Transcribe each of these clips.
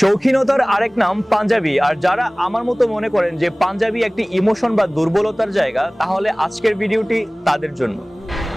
শৌখিনতার আরেক নাম পাঞ্জাবি। আর যারা আমার মতো মনে করেন যে পাঞ্জাবি একটি ইমোশন বা দুর্বলতার জায়গা, তাহলে আজকের ভিডিওটি তাদের জন্য।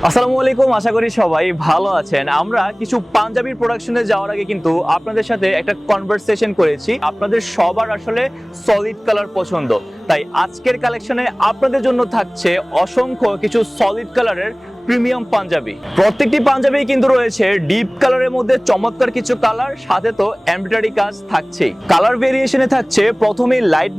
আসসালামু আলাইকুম, আশা করি সবাই ভালো আছেন। আমরা কিছু পাঞ্জাবির প্রোডাকশনে যাওয়ার আগে কিন্তু আপনাদের সাথে একটা কনভারসেশন করেছি। আপনাদের সবার আসলে সলিড কালার পছন্দ। তাই আজকের কালেকশনে আপনাদের জন্য থাকছে অসংখ্য কিছু সলিড কালারের প্রিমিয়াম পাঞ্জাবি। প্রত্যেকটি পাঞ্জাবি কিন্তু রয়েছে ডিপ কালারের মধ্যে চমৎকার কিছু কালার, সাথে তো এমব্রয়ডারি কাজ থাকছেই কালার ভেরিয়েশনে থাকছে প্রথমে লাইট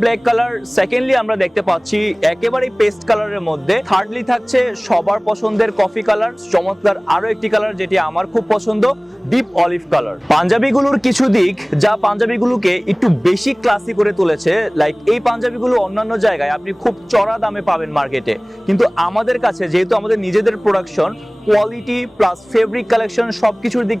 ব্ল্যাক কালার সেকেন্ডলি আমরা দেখতে পাচ্ছি একেবারে পেস্ট কালারের মধ্যে। থার্ডলি থাকছে সবার পছন্দের কফি কালার চমৎকার আরও একটি কালার যেটি আমার খুব পছন্দ ডিপ অলিভ কালার পাঞ্জাবিগুলোর কিছু দিক, যা পাঞ্জাবিগুলোকে একটু বেশি ক্লাসি করে তুলেছে লাইক এই পাঞ্জাবিগুলো অন্যান্য জায়গায় আপনি খুব চড়া দামে পাবেন মার্কেটে কিন্তু আমাদের কাছে, যেহেতু আমাদের নিজেদের production quality plus fabric collection সবকিছুর দিক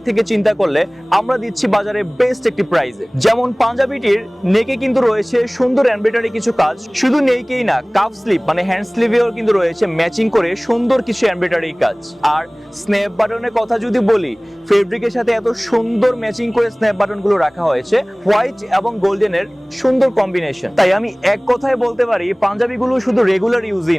থেকে চিন্তা করলে আমরা দিচ্ছি বাজারে বেস্ট একটি প্রাইজে যেমন পাঞ্জাবিটির নেকে কিন্তু রয়েছে সুন্দর এমব্রয়ডারি কিছু কাজ, শুধু নেকেই না কাফ স্লিপ মানে হ্যান্ড স্লিভেও কিন্তু রয়েছে ম্যাচিং করে সুন্দর কিছু এমব্রয়ডারি কাজ। আর স্ন্যাপ বাটনের কথা যদি বলি ফেব্রিকের সাথে এত সুন্দর ম্যাচিং করে স্ন্যাপ বাটনগুলো রাখা হয়েছে হোয়াইট এবং গোল্ডেনের সুন্দর কম্বিনেশন তাই আমি এক কথায় বলতে পারি, পাঞ্জাবিগুলো শুধু রেগুলার ইউজই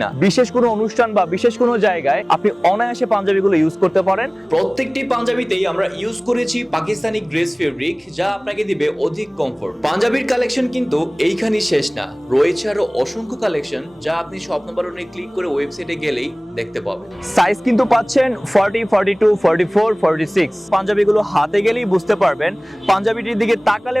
না, বিশেষ কোনো অনুষ্ঠান বা বিশেষ কোনো জায়গায় আপনি অনায়াসে পাঞ্জাবিগুলো ইউজ করতে পারেন। প্রত্যেকটি পাঞ্জাবিতেই আমরা ইউজ করেছি পাকিস্তানি গ্রেস ফেব্রিক যা আপনাকে দিবে অধিক কমফোর্ট পাঞ্জাবির কালেকশন কিন্তু এইখানেই শেষ না, রয়েছে আরও অসংখ্য কালেকশন যা আপনি স্বপ্ন বারণে ক্লিক করে ওয়েবসাইটে গেলেই দেখতে পাবেন সাইজ কিন্তু পাচ্ছেন forty forty two forty four forty six পাঞ্জাবিগুলো হাতে গেলেই বুঝতে পারবেন। পাঞ্জাবিটির দিকে তাকালে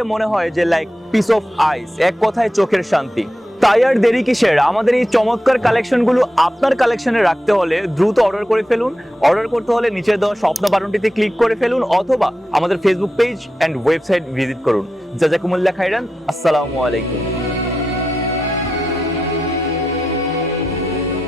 মনে হয় যে লাইক পিস অফ আইস এক কথায় চোখের শান্তি। তাই আর দেরি কিসের? আমাদের এই চমৎকার কালেকশনগুলো আপনার কালেকশনে রাখতে হলে দ্রুত অর্ডার করে ফেলুন। অর্ডার করতে হলে নিচে দেওয়া স্বপ্ন বাটনটিতে ক্লিক করে ফেলুন অথবা আমাদের Facebook page and website visit করুন। জাজাকুমুল্লাহ খাইরান আসসালামু আলাইকুম।